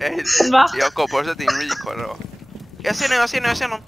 Ei, Va? Jakob, har du sett din recoil då? Jag ser nu, jag ser nu, jag ser någon.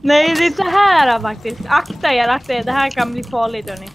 Nej, det är så här faktiskt. Akta er, akta er. Det här kan bli farligt hörni.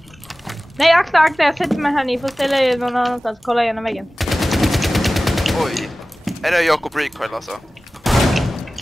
Nej, akta, akta. Jag sätter mig här. Ni får ställa er någon annanstans. Kolla genom väggen. Oj. Är det Jakob recoil alltså?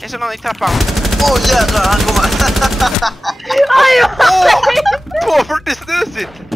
Jag ser någon i trappan. Åh oh, jävlar, han kommer! Aj, Åh! 240 snusigt!